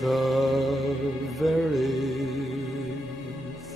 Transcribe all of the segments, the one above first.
the very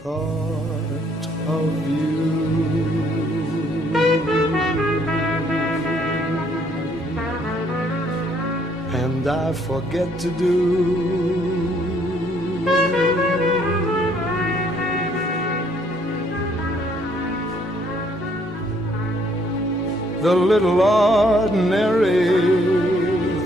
thought of you. And I forget to do. The little ordinary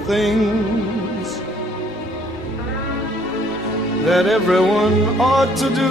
things that everyone ought to do.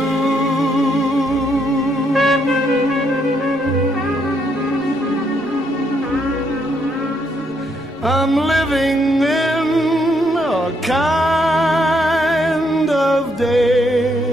I'm living in a kind of daydream.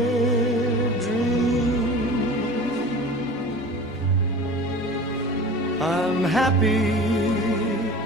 I'm happy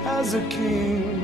as a king.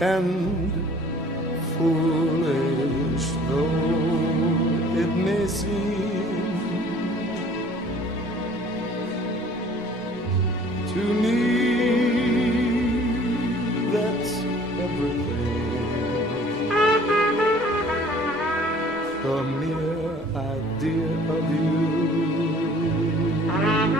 And foolish though it may seem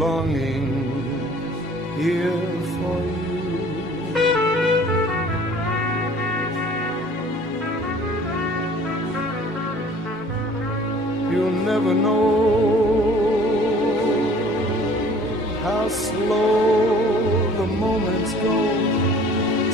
longing here for you. You'll never know how slow the moments go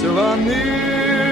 till I'm near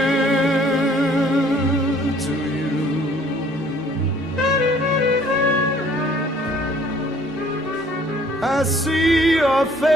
I see your face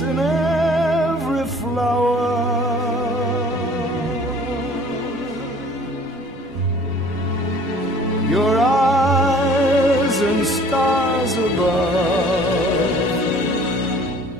in every flower. Your eyes and stars above.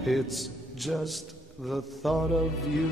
It's just the thought of you.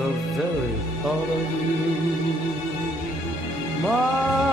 The very thought of you. My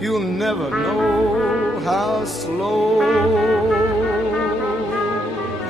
You'll never know how slow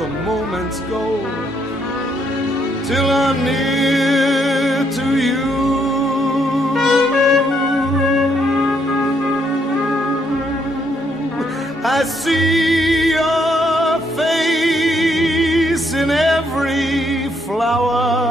the moments go till I'm near to you. See your face in every flower.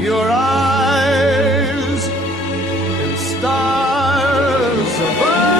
your eyes and stars above.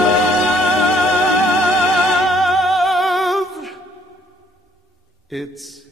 It's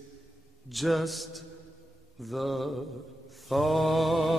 just the thought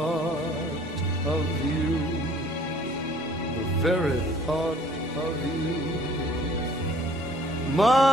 very thought of you. My